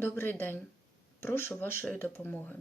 Добрий день. Прошу вашої допомоги.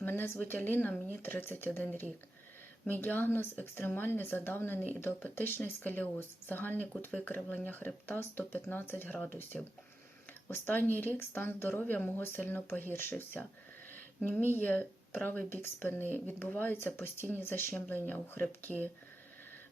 Мене звуть Аліна, мені 31 рік. Мій діагноз екстремальний задавнений ідеопатичний сколіоз, загальний кут викривлення хребта 115 градусів. Останній рік стан здоров'я мого сильно погіршився. Німіє правий бік спини, відбуваються постійні защемлення у хребті.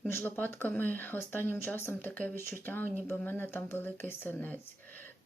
Між лопатками останнім часом таке відчуття, ніби в мене там великий синець.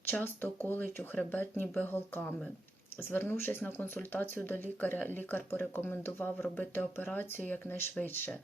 Часто колить у хребет ніби голками. Звернувшись на консультацію до лікаря, лікар порекомендував робити операцію якнайшвидше.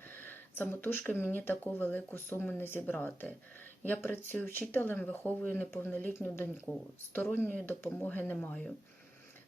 Самотужки мені таку велику суму не зібрати. Я працюю вчителем, виховую неповнолітню доньку. Сторонньої допомоги не маю.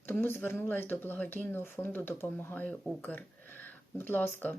Тому звернулася до благодійного фонду Допомагаю Укр. Будь ласка,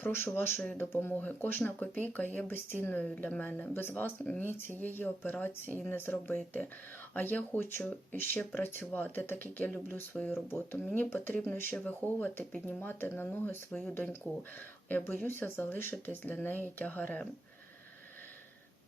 прошу вашої допомоги. Кожна копійка є безцінною для мене. Без вас мені цієї операції не зробити. А я хочу ще працювати, так як я люблю свою роботу. Мені потрібно ще виховувати, піднімати на ноги свою доньку. Я боюся залишитись для неї тягарем.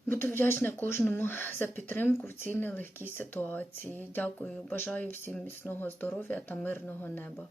Буду вдячна кожному за підтримку в цій нелегкій ситуації. Дякую, бажаю всім міцного здоров'я та мирного неба.